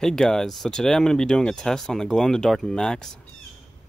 Hey guys, so today I'm going to be doing a test on the glow-in-the-dark Max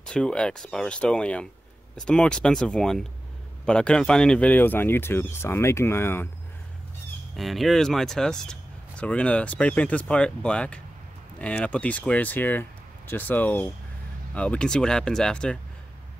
2X by Rust-Oleum. It's the more expensive one, but I couldn't find any videos on YouTube, so I'm making my own. And here is my test. So we're going to spray paint this part black, and I put these squares here just so uh, we can see what happens after.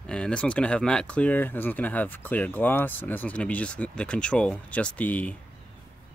And this one's going to have matte clear, this one's going to have clear gloss, and this one's going to be just the control, just the,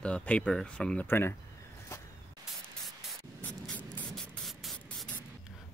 the paper from the printer.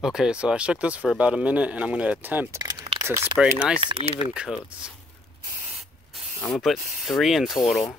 Okay, so I shook this for about a minute and I'm going to attempt to spray nice even coats. I'm to put three in total.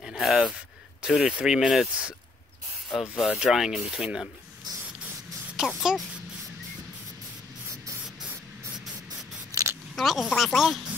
And have two to three minutes of uh, drying in between them. Coat two. Alright, this is the last layer.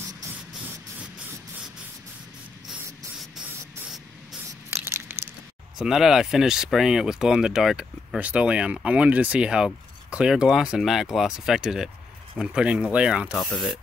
So now that I finished spraying it with glow-in-the-dark Rust-Oleum, I wanted to see how clear gloss and matte gloss affected it when putting the layer on top of it.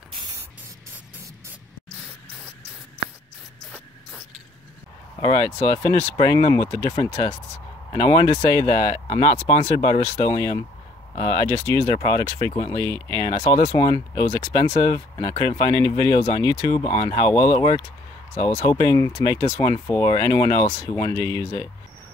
Alright, so I finished spraying them with the different tests, and I wanted to say that I'm not sponsored by Rust-Oleum. Uh, I just use their products frequently, and I saw this one. It was expensive, and I couldn't find any videos on YouTube on how well it worked. So I was hoping to make this one for anyone else who wanted to use it.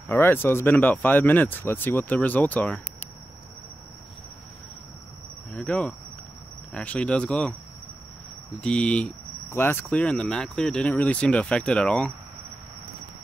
Alright, so it's been about five minutes. Let's see what the results are. There you go. It actually does glow. The glass clear and the matte clear didn't really seem to affect it at all.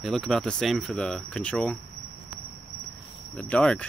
They look about the same for the control. The dark,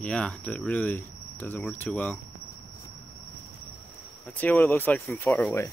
yeah, it really doesn't work too well. Let's see what it looks like from far away.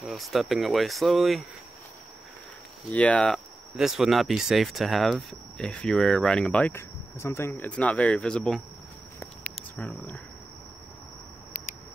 So stepping away slowly. Yeah, this would not be safe to have if you were riding a bike or something. It's not very visible. It's right over there.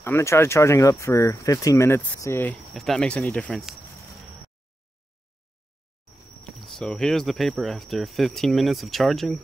I'm gonna try charging it up for 15 minutes, see if that makes any difference. So here's the paper after 15 minutes of charging.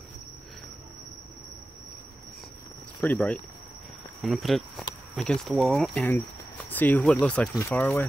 It's pretty bright. I'm gonna put it against the wall and see what it looks like from far away.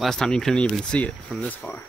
Last time you couldn't even see it from this far.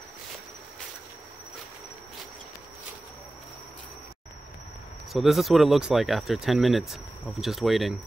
So this is what it looks like after 10 minutes of just waiting.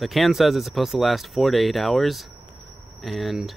The can says it's supposed to last 4 to 8 hours and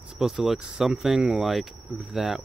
it's supposed to look something like that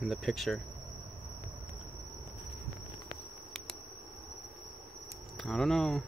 in the picture. I don't know.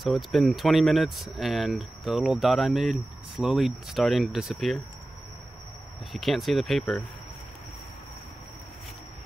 So it's been 20 minutes and the little dot I made slowly starting to disappear. If you can't see the paper,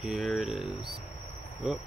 here it is. Oh.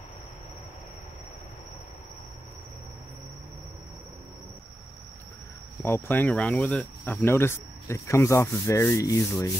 While playing around with it, I've noticed it comes off very easily.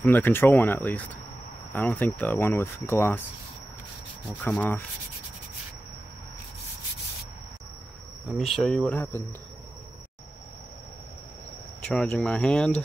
From the control one at least. I don't think the one with gloss will come off. Let me show you what happened. Charging my hand.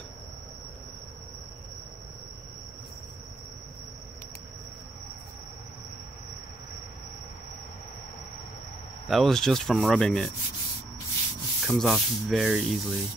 That was just from rubbing it. it. Comes off very easily.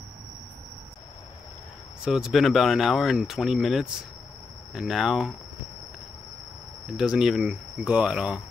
So it's been about an hour and 20 minutes and now it doesn't even glow at all.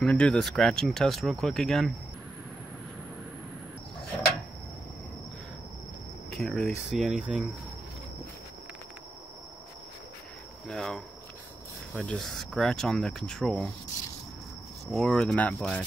I'm gonna do the scratching test real quick again. Can't really see anything. Now, if I just scratch on the control or the matte black,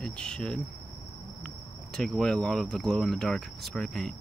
it should take away a lot of the glow in the dark spray paint.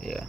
Yeah.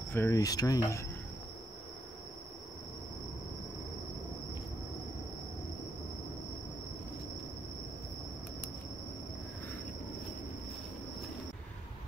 It's very strange.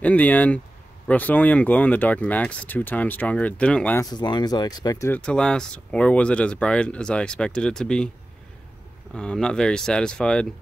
In the end, Rust-Oleum Glow in the Dark Max, two times stronger. It didn't last as long as I expected it to last, or was it as bright as I expected it to be? Uh, I'm not very satisfied,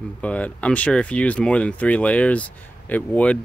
but I'm sure if you used more than three layers, it would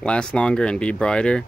last longer and be brighter.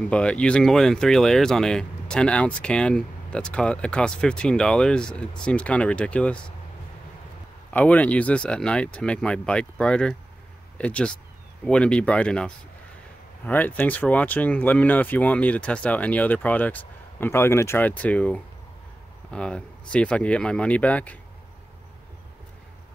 But using more than three layers on a 10 ounce can that's co it costs $15, it seems kind of ridiculous. I wouldn't use this at night to make my bike brighter. It just wouldn't be bright enough. Alright, thanks for watching. Let me know if you want me to test out any other products. I'm probably going to try to uh, see if I can get my money back.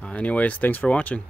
Uh, anyways, thanks for watching.